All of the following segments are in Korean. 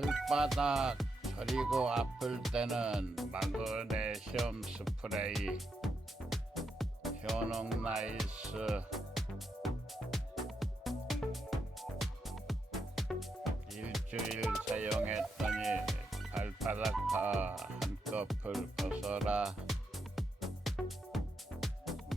발바닥 저리고 아플 때는 마그네슘 스프레이 효능 나이스. 일주일 사용했더니 발바닥 파 한꺼풀 벗어라.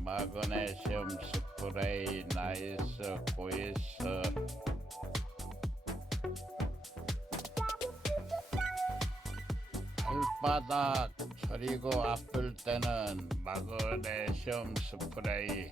마그네슘 스프레이 나이스 보이스 발바닥 저리고 아플 때는 마그네슘 스프레이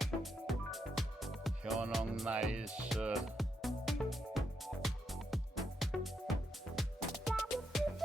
효능 나이스.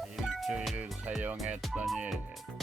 일주일 사용했더니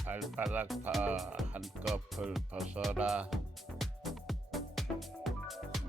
발바닥 파 한꺼풀 벗어라.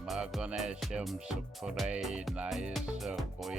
마그네슘 스프레이 나이스 보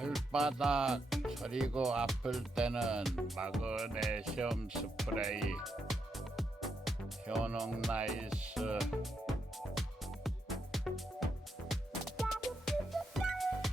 발바닥 저리고 아플 때는 마그네슘 스프레이 효능 나이스.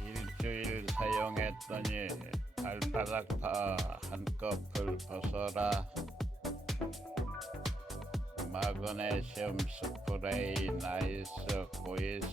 일주일 사용했더니 발바닥 파 한꺼풀 벗어라. 마그네슘 스프레이 나이스 보이스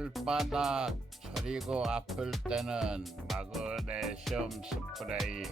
발바닥 저리고 아플 때는 마그네슘 스프레이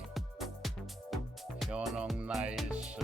효능 나이스.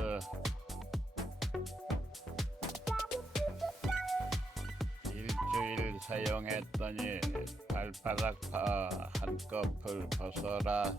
일주일 사용했더니 발바닥 파 한꺼풀 벗어라.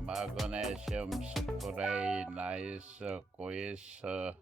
마그네슘 스프레이 나이스 고이스